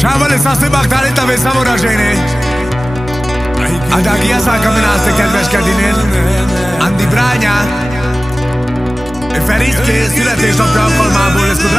Sávali szasztibak tálita visszamora zséné Adagi aszálkamenászte kedveskedinén Andi Bránya Feriszké születésnapja alkalmából lesz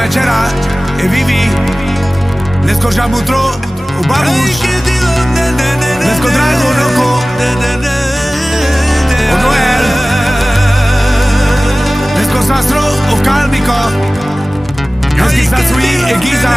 vreme včera je Vivi. Dnesko žabutro u babuš. Dnesko drago roko od Noel. Dnesko sastro u Kalmiko Dneski sasui je Giza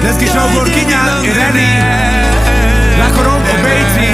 Dneski šogorkinja je Reni Lakorom o Bejci.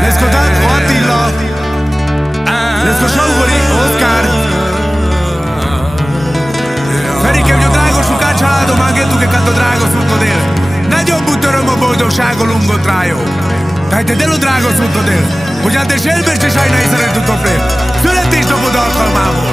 Dnesko dat o Atilo Dnesko šogori Oskar. Dnesko che canto drago sotto del Nagyon butöröm a boldogságolungot rájó Tehát te delo drága del Hogy hát és elbers és sajnai szeretutok lél Születésnapod alkalmából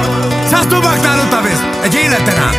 Szásztó baktálod a vesz, egy életen át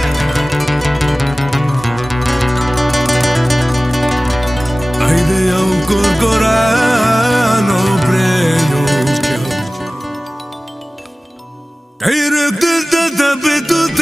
Ajde ja u korkorano preňušťa Kaj rögtön tatape tu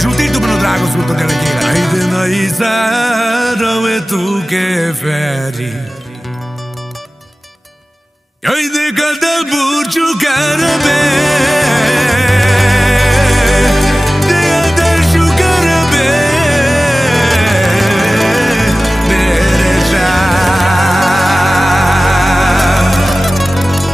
žuti tu mno drago su to delegirali. Ajde na tu que feri. ainda kada buču karaberi.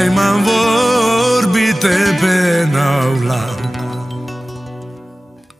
mai m-am vorbit pe naula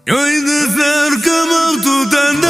Eu îi desărcăm autotandă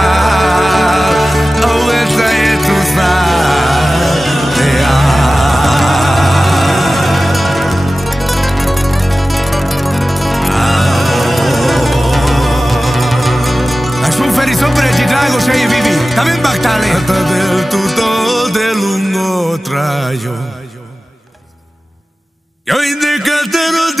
Soy de Catero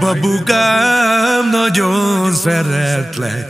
papukám, nagyon szeretlek.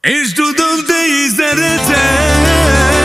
És tudom, te is szeretsz.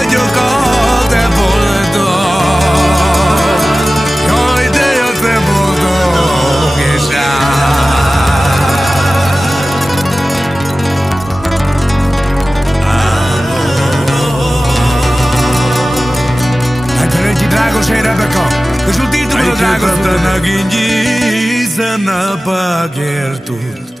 virtud.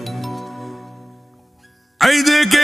Ay, de que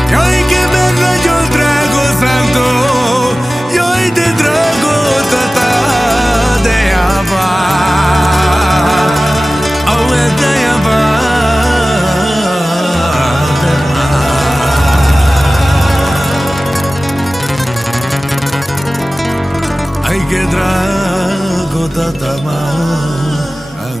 ko tatamao ang